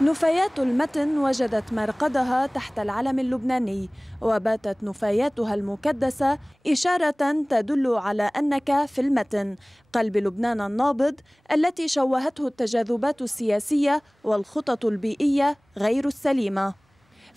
نفايات المتن وجدت مرقدها تحت العلم اللبناني وباتت نفاياتها المكدسة إشارة تدل على أنك في المتن قلب لبنان النابض التي شوهته التجاذبات السياسية والخطط البيئية غير السليمة.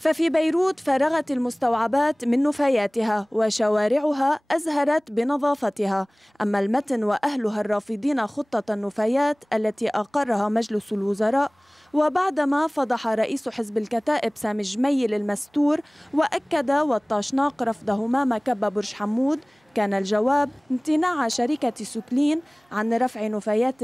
ففي بيروت فرغت المستوعبات من نفاياتها وشوارعها أزهرت بنظافتها. أما المتن وأهلها الرافضين خطة النفايات التي أقرها مجلس الوزراء وبعدما فضح رئيس حزب الكتائب سامي الجميل المستور وأكد والطاشناق رفضهما مكب برج حمود كان الجواب امتناع شركة سوكلين عن رفع نفايات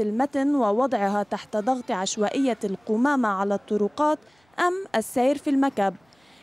المتن ووضعها تحت ضغط عشوائية القمامة على الطرقات أم السير في المكب.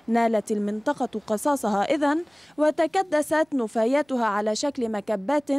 نالت المنطقة قصاصها إذن وتكدست نفاياتها على شكل مكبات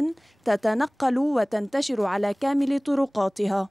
تتنقل وتنتشر على كامل طرقاتها.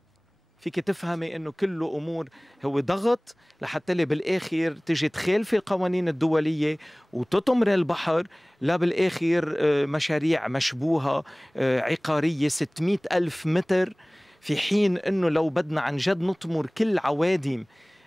فيك تفهمي إنه كله أمور هو ضغط لحتى لي بالآخر تجي تخالفي القوانين الدولية وتطمر البحر لا بالآخر آه، مشاريع مشبوهة آه، عقارية 600 ألف متر. في حين إنه لو بدنا عن جد نطمر كل عوادم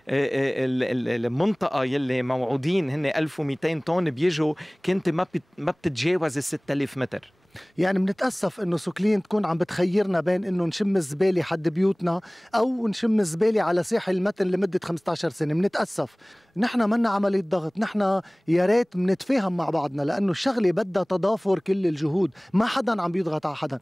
المنطقة يلي موعودين هن 1200 طن بيجوا كنت ما ما بتتجاوز ال 6000 متر. يعني بنتأسف إنه سوكلين تكون عم بتخيرنا بين إنه نشم الزباله حد بيوتنا أو نشم الزباله على ساحل المتن لمدة 15 سنة. بنتأسف. نحن منا عملية ضغط. نحن يا ريت بنتفاهم مع بعضنا لأنه الشغلة بدها تضافر كل الجهود. ما حدا عم بيضغط على حدا.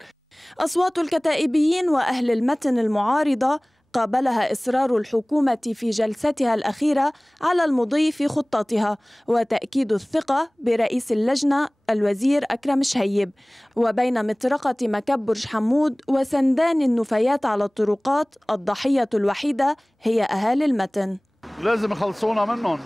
أصوات الكتائبيين وأهل المتن المعارضة قابلها إصرار الحكومة في جلستها الأخيرة على المضي في خطتها وتأكيد الثقة برئيس اللجنة الوزير أكرم شهيب. وبين مطرقة مكب برج حمود وسندان النفايات على الطرقات الضحية الوحيدة هي أهالي المتن. لازم يخلصونا منهم.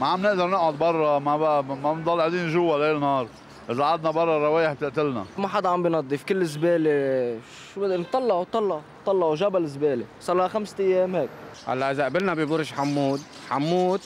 ما عم نقدر نقعد برا ما ما بنضل قاعدين جوا ليل نهار. إذا قعدنا برا الروايح بتقتلنا. ما حدا عم بينظف كل الزباله شو بدنا؟ طلعوا طلعوا طلعوا جبل زبالة. صار لها خمسة أيام هيك. هلا إذا قبلنا ببرج حمود حمود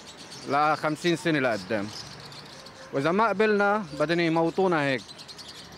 ل 50 سنة لقدام. وإذا ما قبلنا بدهم يموتونا هيك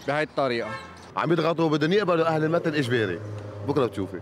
بهي الطريقة. عم يضغطوا بدهم يقبلوا أهل المتن اجباري بكرة بتشوفي.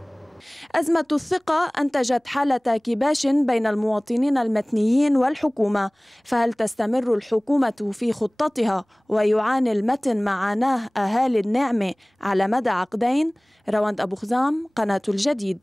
أزمة الثقة أنتجت حالة كباش بين المواطنين المتنيين والحكومة فهل تستمر الحكومة في خطتها ويعاني المتن معاناة أهالي النعمة على مدى عقدين؟ رواند أبو خزام قناة الجديد